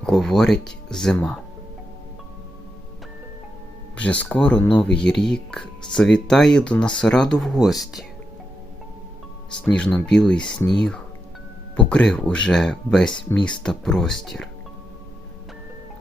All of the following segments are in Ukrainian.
Говорить зима. Вже скоро новий рік завітає до нас раду в гості. Сніжно-білий сніг покрив уже весь міста простір.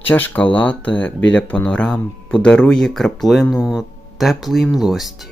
Чашка лате біля панорам подарує краплину теплої млості.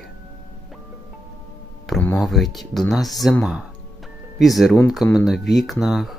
Промовить до нас зима, візерунками на вікнах,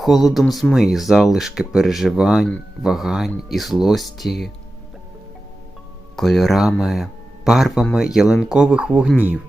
холодом змиє залишки переживань, вагань і злості, кольорами, барвами ялинкових вогнів,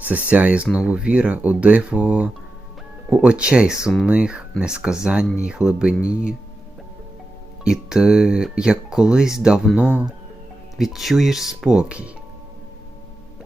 засяє знову віра у диво, у очей сумних несказанній глибині. І ти, як колись давно, відчуєш спокій,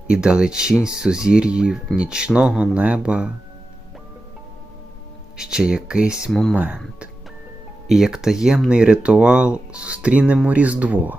і далечінь сузір'їв нічного неба ще якийсь момент, і як таємний ритуал зустрінемо Різдво.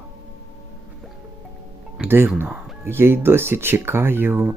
Дивно, я й досі чекаю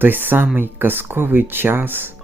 той самий казковий час,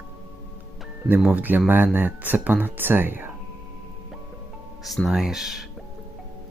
немов для мене це панацея. Знаєш,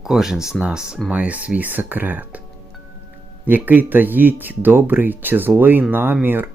кожен з нас має свій секрет, який таїть добрий чи злий намір,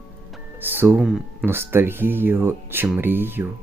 сум, ностальгію чи мрію.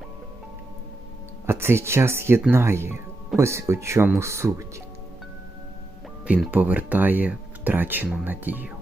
А цей час єднає ось у чому суть. Він повертає втрачену надію.